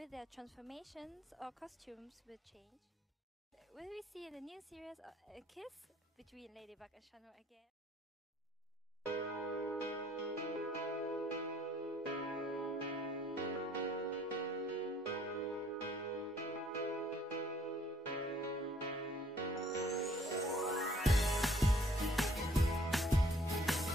With their transformations, or costumes will change. Will we see in the new series a kiss between Ladybug and Chat Noir again?